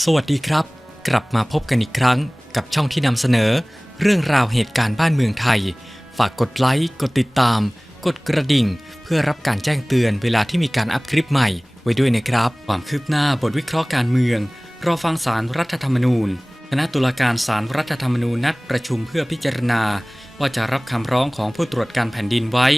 สวัสดีครับ กลับมาพบกันอีกครั้งกับช่องที่นำเสนอ เรื่องราวเหตุการณ์บ้านเมืองไทย ฝากกดไลค์ กดติดตาม กดกระดิ่ง เพื่อรับการแจ้งเตือนเวลาที่มีการอัพคลิปใหม่ ไว้ด้วยนะครับ ความคืบหน้าบทวิเคราะห์การเมือง รอฟังสารรัฐธรรมนูญคณะตุลาการสารรัฐธรรมนูญนัดประชุมเพื่อพิจารณา ว่าจะรับคำร้องของผู้ตรวจการแผ่นดินไว้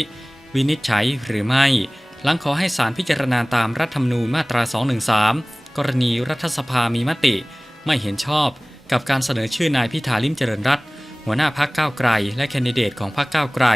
วินิจฉัยหรือไม่ หลังขอให้ศาลพิจารณาตามรัฐธรรมนูญมาตรา 213 กรณีรัฐสภามีมติ ไม่เห็นชอบกับการเสนอชื่อนายพิธาลิมเจริญรัตหัวหน้าพักก้าวไกล และแคนดิเดตของพักก้าวไกล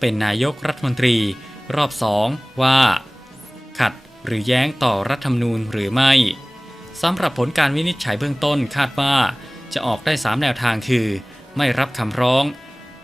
เป็นนายกรัฐมนตรี รอบสองว่า ขัดหรือแย้งต่อรัฐธรรมนูญหรือไม่สำหรับผลการวินิจฉัยเบื้องต้นคาดว่าจะออกได้ 3 แนวทางคือ ไม่รับคำร้อง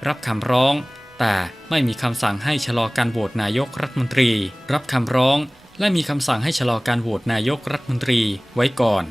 รับคำร้อง แต่ไม่มีคำสั่งให้ชะลอการโหวตนายกรัฐมนตรี รับคำร้อง และมีคำสั่งให้ชะลอการโหวตนายกรัฐมนตรีไว้ก่อน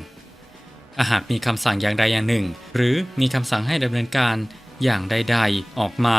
อาหากมีคำสั่งอย่างใดอย่างหนึ่ง หรือมีคำสั่งให้ดำเนินการอย่างใด ๆ ออกมา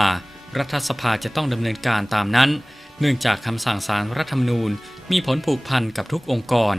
รัฐสภาจะต้องดำเนินการตามนั้น เนื่องจากคำสั่งสารรัฐธรรมนูญ มีผลผูกพันกับทุกองค์กร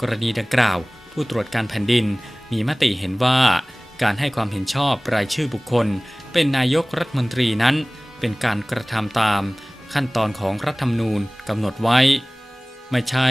กรณีดังกล่าว ผู้ตรวจการแผ่นดิน มีมติเห็นว่า การให้ความเห็นชอบรายชื่อบุคคล เป็นนายกรัฐมนตรีนั้น เป็นการกระทำตาม ขั้นตอนของรัฐธรรมนูญกำหนดไว้ ไม่ใช่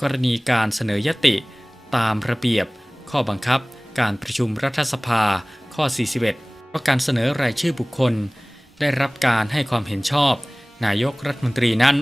กรณีการเสนอยติ ตามระเบียบ ข้อบังคับ การประชุมรัฐสภา ข้อ 41 เพราะการเสนอรายชื่อบุคคล ได้รับการให้ความเห็นชอบ นายกรัฐมนตรีนั้น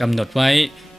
กำหนดไว้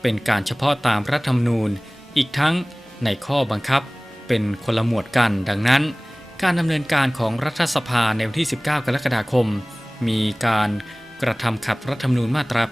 เป็นการเฉพาะตามรัฐธรรมนูญ อีกทั้งในข้อบังคับเป็นคนละหมวดกันดังนั้น การดำเนินการของรัฐสภาในวันที่ 19 กรกฎาคม มีการกระทำขัดรัฐธรรมนูญมาตรา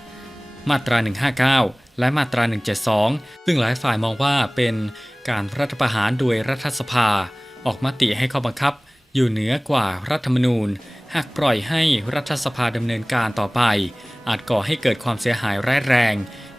88 มาตรา 159 และมาตรา 172 ซึ่งหลายฝ่ายมองว่าเป็นการรัฐประหารโดยรัฐสภา ออกมติให้ข้อบังคับ อยู่เหนือกว่ารัฐธรรมนูญ หากปล่อยให้รัฐสภาดำเนินการต่อไป อาจก่อให้เกิดความเสียหายร้ายแรง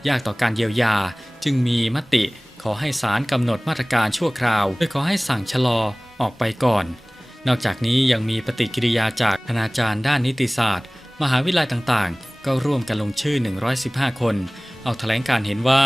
ยากต่อการเยียวยา จึงมีมติขอให้ศาลกำหนดมาตรการชั่วคราวโดยขอให้สั่งชะลอออกไปก่อน นอกจากนี้ยังมีปฏิกิริยาจากคณาจารย์ด้านนิติศาสตร์ มหาวิทยาลัยต่างๆ ก็ร่วมกันลงชื่อ 115 คน เอาแถลงการเห็นว่า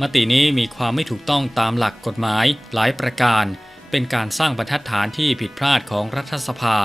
มตินี้มีความไม่ถูกต้องตามหลักกฎหมายหลายประการ เป็นการสร้างบรรทัดฐานที่ผิดพลาดของรัฐสภา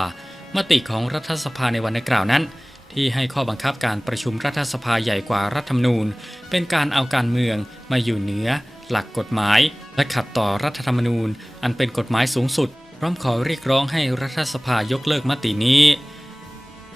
มติของรัฐสภาในวันดังกล่าวนั้น ที่ให้ข้อบังคับการประชุมรัฐสภาใหญ่กว่ารัฐธรรมนูญ เป็นการเอาการเมืองมาอยู่เหนือหลักกฎหมาย และขัดต่อรัฐธรรมนูญ อันเป็นกฎหมายสูงสุดพร้อมขอเรียกร้องให้รัฐสภายกเลิกมตินี้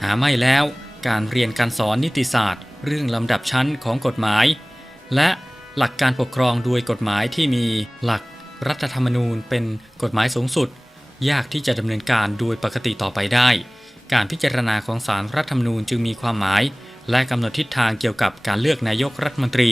หาไม่แล้ว การเรียนการสอนนิติศาสตร์ เรื่องลำดับชั้นของกฎหมาย และหลักการปกครองโดยกฎหมายที่มีหลักรัฐธรรมนูญเป็นกฎหมายสูงสุด ยากที่จะดำเนินการโดยปกติต่อไปได้ การพิจารณาของศาลรัฐธรรมนูญจึงมีความหมาย และกำหนดทิศทางเกี่ยวกับการเลือกนายกรัฐมนตรี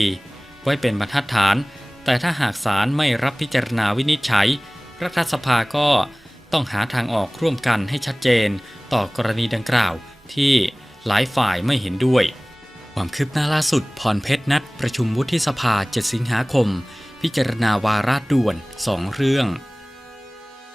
ไว้เป็นบรรทัดฐาน แต่ถ้าหากศาลไม่รับพิจารณาวินิจฉัย รัฐสภาก็ต้องหาทางออกร่วมกันให้ชัดเจน ต่อกรณีดังกล่าวที่ หลายฝ่ายไม่เห็นด้วย ความคืบหน้าล่าสุดพรเพชรนัด ประชุมวุฒิสภา 7 สิงหาคม พิจารณาวาระด่วน 2 เรื่อง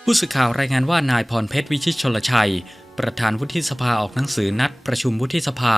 ผู้สื่อข่าวรายงานว่านายพรเพชรวิชิตชลชัย ประธานวุฒิสภาออกหนังสือนัด ประชุมวุฒิสภา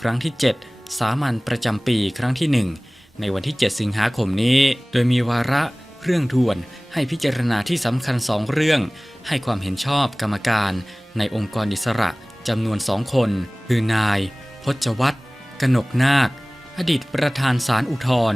ครั้งที่ 7 สามัญประจำปีครั้งที่ 1 ในวันที่ 7 สิงหาคมนี้ โดยมีวาระเรื่องด่วนให้พิจารณาที่สำคัญ2เรื่อง ให้ความเห็นชอบกรรมการในองค์กรอิสระ จำนวนสองคน คือนาย พจวัตรกนกนาค อดีตประธานศาลอุทธร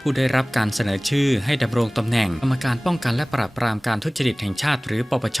ผู้ได้รับการเสนอชื่อให้ดำรงตำแหน่งกรรมการป้องกันและปราบปรามการทุจริตแห่งชาติหรือปปช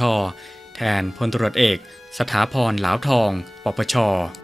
แทนพลตรวจเอก สถาพรหลาวทอง ปปช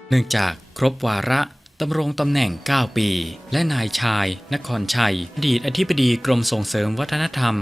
เนื่องจากครบวาระดำรงตำแหน่ง 9 ปี และนายชาย นครชัย อดีตอธิบดีกรมส่งเสริมวัฒนธรรม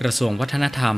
กระทรวงวัฒนธรรม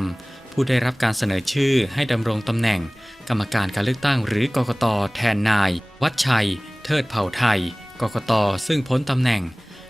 ผู้ได้รับการเสนอชื่อให้ดำรงตำแหน่ง กรรมการการเลือกตั้งหรือกกตแทนนาย วัดชัย เทิดเผ่าไทย กกตซึ่งพ้นตำแหน่ง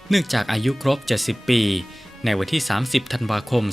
เนื่องจากอายุครบ 70 ปี ในวันที่ 30 ธันวาคม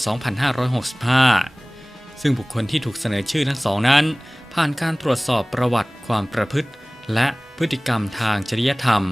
2565 ซึ่งบุคคลที่ถูกเสนอชื่อทั้งสองนั้น ผ่านการตรวจสอบประวัติความประพฤติ และพฤติกรรมทางจริยธรรม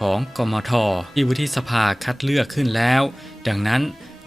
ของกมทที่วุฒิสภาคัดเลือกขึ้นแล้ว ดังนั้น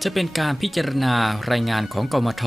จะเป็นการพิจารณารายงานของกมท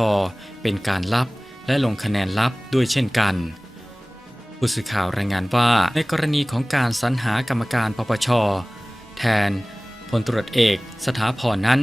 เป็นการลับและลงคะแนนลับด้วยเช่นกัน ผู้สื่อข่าวรายงานว่าในกรณีของการสรรหากรรมการปปช แทนพลตรวจเอกสถาพรนั้น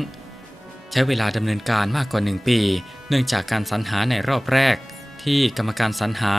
ใช้เวลาดำเนินการมากกว่า 1 ปี เนื่องจากการสรรหาในรอบแรก ที่กรรมการสรรหา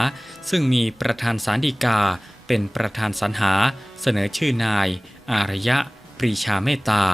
ซึ่งมีประธานสารดีกา เป็นประธานสรรหา เสนอชื่อนาย อารยะ ปรีชาเมตตา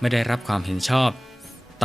ไม่ได้รับความเห็นชอบ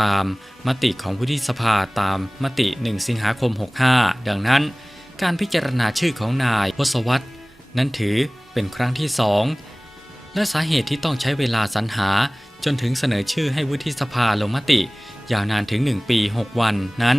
ตามมติของวุฒิสภาตามมติ 1 สิงหาคม 65 ดังนั้น การพิจารณาชื่อของนายพศวัตรนั้นถือเป็นครั้งที่สองและสาเหตุที่ต้องใช้เวลาสรรหาจนถึงเสนอชื่อให้วุฒิสภาลงมติ ยาวนานถึง 1 ปี 6 วันนั้น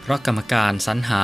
เพราะกรรมการสรรหา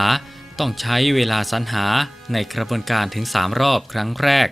ต้องใช้เวลาสรรหาในกระบวนการถึง 3 รอบครั้งแรก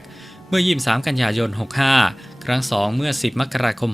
เมื่อ 23 กันยายน 65 ครั้ง 2 เมื่อ 10 มกราคม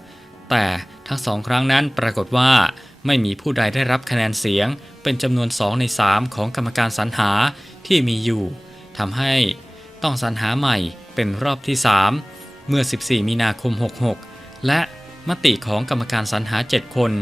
66 แต่ ทั้งสองครั้งนั้นปรากฏว่า ไม่มีผู้ใดได้รับคะแนนเสียง เป็นจำนวน 2 ใน 3 ของกรรมการสรรหาที่มีอยู่ทำให้ต้องสรรหาใหม่เป็นรอบที่ 3 เมื่อ 14 มีนาคม 66 และมติของกรรมการสรรหา 7 คน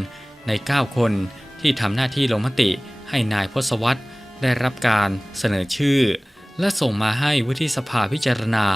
ใน 9 คนที่ทำหน้าที่ลงมติให้นายพศวัตรได้รับการเสนอชื่อ และส่งมาให้วุฒิสภาพิจารณา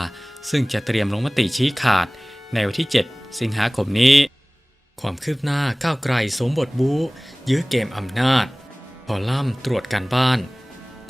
ซึ่งจะเตรียมลงมติชี้ขาดในวันที่ 7 สิงหาคมนี้ ความคืบหน้าก้าวไกลสมบทบู๊ยื้อเกมอำนาจพอล่ำตรวจการบ้าน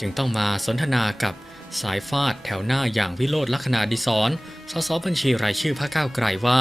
จึงต้องมาสนทนากับสายฟาดแถวหน้าอย่างวิโรธลักษณะดิศรสสบัญชีรายชื่อพรรคก้าวไกลว่า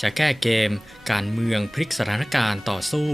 จะแก้เกม การเมืองพลิกสถานการณ์ต่อสู้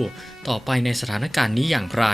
ต่อไปในสถานการณ์นี้อย่างไร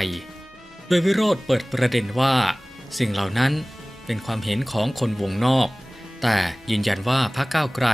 โดยวิโรธเปิดประเด็นว่า สิ่งเหล่านั้นเป็นความเห็นของคนวงนอก แต่ยืนยันว่าพรรคก้าวไกล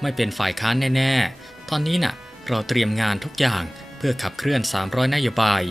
ไม่เป็นฝ่ายค้านแน่ ๆ ตอนนี้น่ะ เราเตรียมงานทุกอย่างเพื่อขับเคลื่อน 300 นโยบาย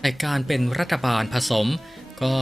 แต่การเป็นรัฐบาลผสม ก็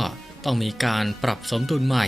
ต้องมีการปรับสมดุลใหม่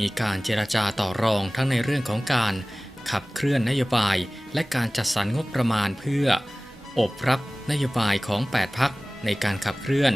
มีการเจรจาต่อรองทั้งในเรื่องของการขับเคลื่อนนโยบาย และการจัดสรรงบประมาณเพื่อ อบรับนโยบายของ 8 พักในการขับเคลื่อน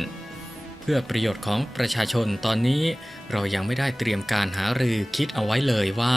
เพื่อประโยชน์ของประชาชนตอนนี้เรายังไม่ได้เตรียมการหารือคิดเอาไว้เลยว่า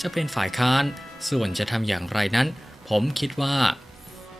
จะเป็นฝ่ายค้านส่วนจะทำอย่างไรนั้น ผมคิดว่า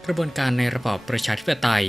กระบวนการในระบอบประชาธิปไตย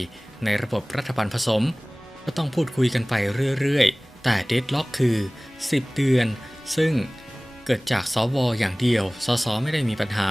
ในระบบรัฐบาลผสม ก็ต้องพูดคุยกันไปเรื่อยๆ แต่เดดล็อกคือ 10 เดือน ซึ่งเกิดจากสวอย่างเดียว สสไม่ได้มีปัญหา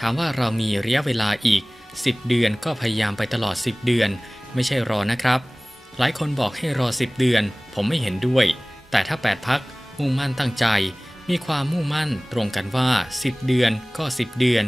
ถามว่าเรามีระยะเวลาอีก 10 เดือนก็พยายามไปตลอด 10 เดือน ไม่ใช่รอนะครับ หลายคนบอกให้รอ 10 เดือน ผมไม่เห็นด้วย แต่ถ้า 8 พักมุ่งมั่นตั้งใจ มีความมุ่งมั่นตรงกันว่า 10 เดือนก็ 10 เดือน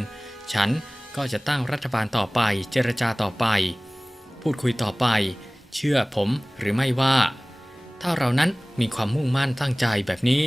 ฉัน ก็จะตั้งรัฐบาลต่อไป เจรจาต่อไป พูดคุยต่อไป เชื่อผมหรือไม่ว่า ถ้าเรานั้นมีความมุ่งมั่นตั้งใจแบบนี้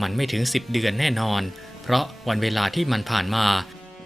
มันไม่ถึง 10 เดือนแน่นอน เพราะวันเวลาที่มันผ่านมา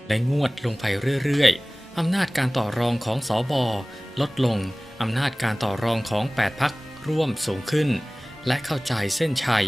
ได้งวดลงไปเรื่อยๆอำนาจการต่อรองของสอบอลดลงอำนาจการต่อรองของ 8พักร่วมสูงขึ้น และเข้าใจเส้นชัย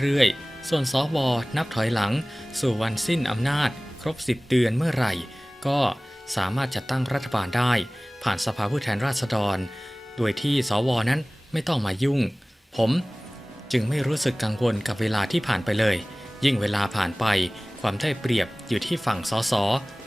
เรื่อยๆ ส่วนสอบอนับถอยหลัง สู่วันสิ้นอำนาจ ครบ 10 เดือนเมื่อไหร่ ก็สามารถจัดตั้งรัฐบาลได้ ผ่านสภาผู้แทนราษฎร โดยที่สวนั้นไม่ต้องมายุ่ง ผมจึงไม่รู้สึกกังวลกับเวลาที่ผ่านไปเลย ยิ่งเวลาผ่านไปความได้เปรียบอยู่ที่ฝั่งสส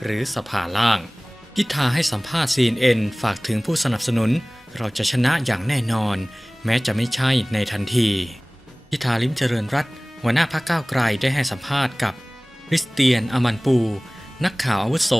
หรือสภาล่าง พิธาให้สัมภาษณ์ CNN ฝากถึงผู้สนับสนุน เราจะชนะอย่างแน่นอน แม้จะไม่ใช่ในทันที พิธาลิมเจริญรัตน์หัวหน้าพรรคก้าวไกลได้ให้สัมภาษณ์กับคริสเตียนอมันปู นักข่าวอาวุโส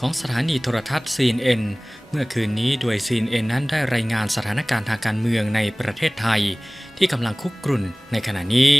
ของสถานีโทรทัศน์ CNN เมื่อคืนนี้โดย CNN นั้นได้รายงานสถานการณ์ทางการเมืองในประเทศไทย ที่กำลังคุกกรุ่นในขณะนี้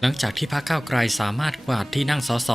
หลังจากที่พรรคก้าวไกลสามารถกวาดที่นั่งสส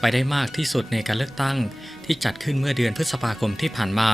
ไปได้มากที่สุดในการเลือกตั้ง ที่จัดขึ้นเมื่อเดือนพฤษภาคมที่ผ่านมา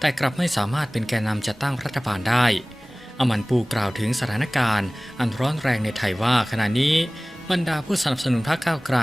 แต่กลับไม่สามารถเป็นแกนนำจัดตั้งรัฐบาลได้อมันปูกล่าวถึงสถานการณ์ อันร้อนแรงในไทยว่าขณะนี้ บรรดาผู้สนับสนุนพรรคก้าวไกล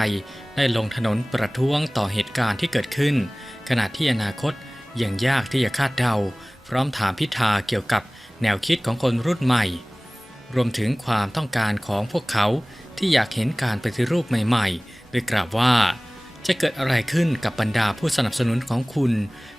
ได้ลงถนนประท้วงต่อเหตุการณ์ที่เกิดขึ้น ขณะที่อนาคตยังยากที่จะคาดเดา พร้อมถามพิธาเกี่ยวกับแนวคิดของคนรุ่นใหม่ รวมถึงความต้องการของพวกเขาที่อยากเห็นการปฏิรูปใหม่ๆโดยกล่าวว่าจะเกิดอะไรขึ้นกับบรรดาผู้สนับสนุนของคุณ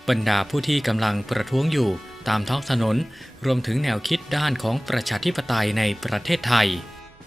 บรรดาผู้ที่กำลังประท้วงอยู่ตามท้องถนน รวมถึงแนวคิดด้านของประชาธิปไตยในประเทศไทย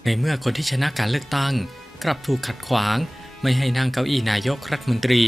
ในเมื่อคนที่ชนะการเลือกตั้ง กลับถูกขัดขวาง ไม่ให้นั่งเก้าอี้นายกรัฐมนตรี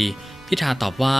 พิธาตอบว่า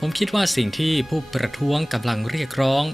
ผมคิดว่าสิ่งที่ผู้ประท้วงกำลังเรียกร้อง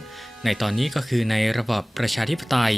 ในตอนนี้ก็คือในระบอบประชาธิปไตย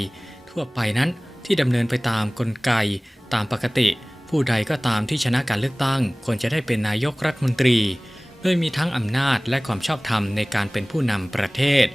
ทั่วไปนั้นที่ดำเนินไปตามกลไก ตามปกติ ผู้ใดก็ตามที่ชนะการเลือกตั้งควรจะได้เป็นนายกรัฐมนตรีโดยมีทั้งอำนาจและความชอบธรรมในการเป็นผู้นำประเทศ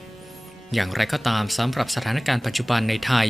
อย่างไรก็ตามสำหรับสถานการณ์ปัจจุบันในไทย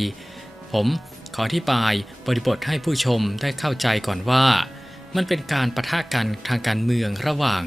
ผม ขออธิบายบริบทให้ผู้ชมได้เข้าใจก่อนว่า มันเป็นการประทะกันทางการเมืองระหว่าง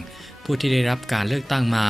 ผู้ที่ได้รับการเลือกตั้งมา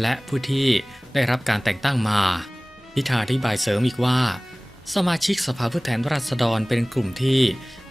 และผู้ที่ได้รับการแต่งตั้งมา พิธาอธิบายเสริมอีกว่า สมาชิกสภาผู้แทนราษฎรเป็นกลุ่มที่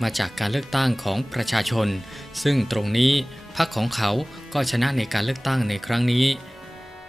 มาจากการเลือกตั้งของประชาชน ซึ่งตรงนี้พรรคของเขาก็ชนะในการเลือกตั้งในครั้งนี้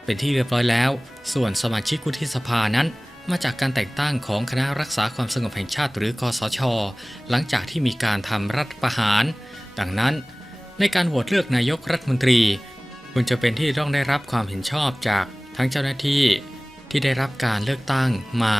เป็นที่เรียบร้อยแล้ว ส่วนสมาชิกวุฒิสภานั้น มาจากการแต่งตั้งของคณะรักษาความสงบแห่งชาติหรือคอสช หลังจากที่มีการทำรัฐประหาร ดังนั้น ในการโหวตเลือกนายกรัฐมนตรีคุณจะเป็นที่ต้องได้รับความเห็นชอบจากทั้งเจ้าหน้าที่ที่ได้รับการเลือกตั้งมา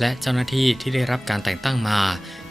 และเจ้าหน้าที่ที่ได้รับการแต่งตั้งมา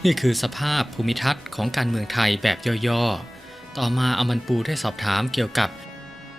นี่คือสภาพภูมิทัศน์ของการเมืองไทยแบบย่อๆ ต่อมาอมันปูได้สอบถามเกี่ยวกับ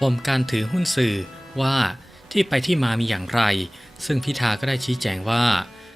ปมการถือหุ้นสื่อว่า ที่ไปที่มามีอย่างไร ซึ่งพิธาก็ได้ชี้แจงว่า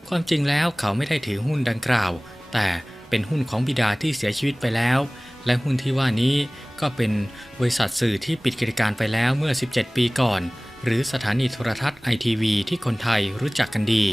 ความจริงแล้วเขาไม่ได้ถือหุ้นดังกล่าว แต่เป็นหุ้นของบิดาที่เสียชีวิตไปแล้ว และหุ้นที่ว่านี้ก็เป็นบริษัทสื่อที่ปิดกิจการไปแล้วเมื่อ 17 ปีก่อน หรือสถานีโทรทัศน์ไอทีวีที่คนไทยรู้จักกันดี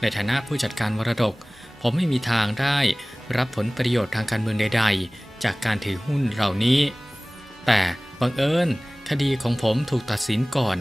ในฐานะผู้จัดการมรดก ผมไม่มีทางได้รับผลประโยชน์ทางการเมืองใด ๆ จากการถือหุ้นเหล่านี้ แต่บังเอิญคดีของผมถูกตัดสินก่อน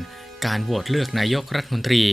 การโหวตเลือกนายกรัฐมนตรี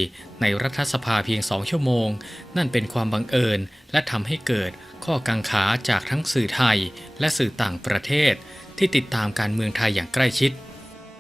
ในรัฐสภาเพียงสองชั่วโมง นั่นเป็นความบังเอิญและทำให้เกิดข้อกังขาจากทั้งสื่อไทยและสื่อต่างประเทศ ที่ติดตามการเมืองไทยอย่างใกล้ชิด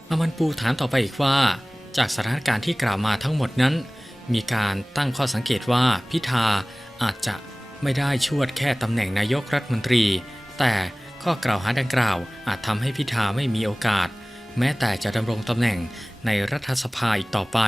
อมันปูถามต่อไปอีกว่า จากสถานการณ์ที่กล่าวมาทั้งหมดนั้น มีการตั้งข้อสังเกตว่าพิธาอาจจะไม่ได้ชวดแค่ตำแหน่งนายกรัฐมนตรี แต่ข้อกล่าวหาดังกล่าวอาจทำให้พิธาไม่มีโอกาส แม้แต่จะดำรงตำแหน่งในรัฐสภาอีกต่อไป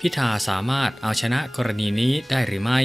พิธาสามารถเอาชนะกรณีนี้ได้หรือไม่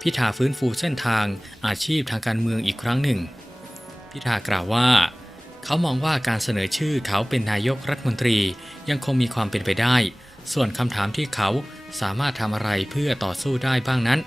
พิธาฟื้นฟูเส้นทางอาชีพทางการเมืองอีกครั้งหนึ่ง พิธากล่าวว่า เขามองว่าการเสนอชื่อเขาเป็นนายกรัฐมนตรียังคงมีความเป็นไปได้ ส่วนคำถามที่เขาสามารถทำอะไรเพื่อต่อสู้ได้บ้างนั้น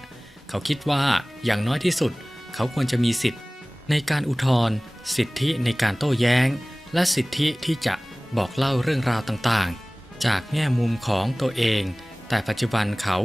เขาคิดว่าอย่างน้อยที่สุด เขาควรจะมีสิทธิ์ ในการอุทธรณ์สิทธิในการโต้แย้ง และสิทธิที่จะ บอกเล่าเรื่องราวต่างๆ จากแง่มุมของตัวเอง แต่ปัจจุบันเขา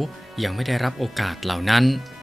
ยังไม่ได้รับโอกาสเหล่านั้น